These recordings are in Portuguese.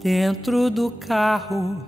Dentro do carro,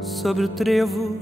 sobre o trevo,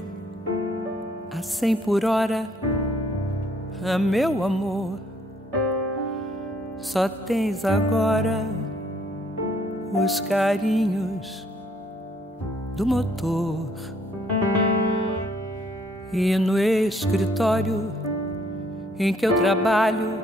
a cem por hora, ah, meu amor, só tens agora os carinhos do motor. E no escritório em que eu trabalho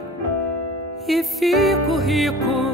e fico rico,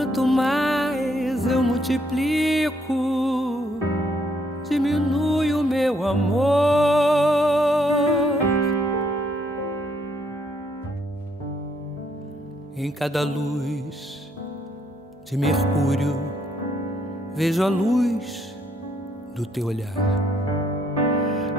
quanto mais eu multiplico, diminui o meu amor. Em cada luz de Mercúrio, vejo a luz do teu olhar.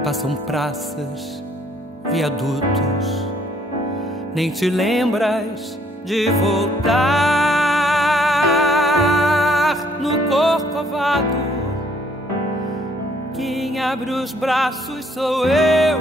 Passam praças, viadutos, nem te lembras de voltar Quem abre os braços sou eu.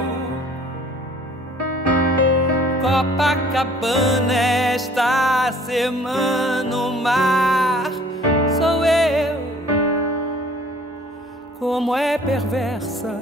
Copacabana esta semana o mar sou eu. Como é perversa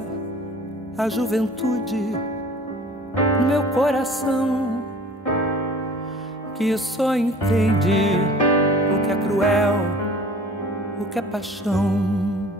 a juventude no meu coração que só entende o que é cruel, o que é paixão.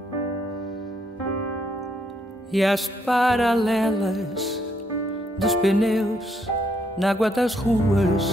E as paralelas dos pneus na água das ruas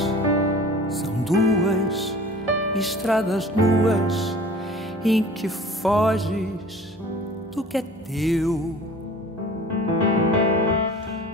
são duas estradas nuas em que foges do que é teu.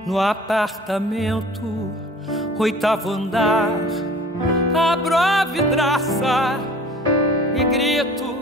No apartamento, oitavo andar, abro a vidraça e grito,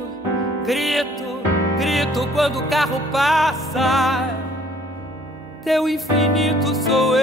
grito quando o carro passa. Teu infinito sou eu,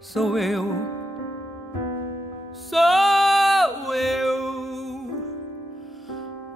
sou eu, sou eu,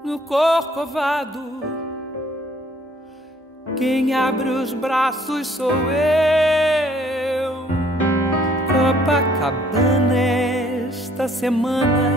no corcovado. Quem abre os braços sou eu. Copacabana esta semana,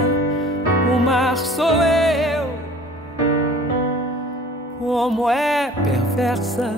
o mar sou eu. Como é perversa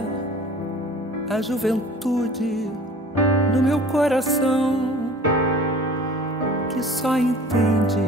a juventude do meu coração, que só entende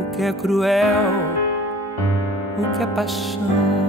o que é cruel, o que é paixão.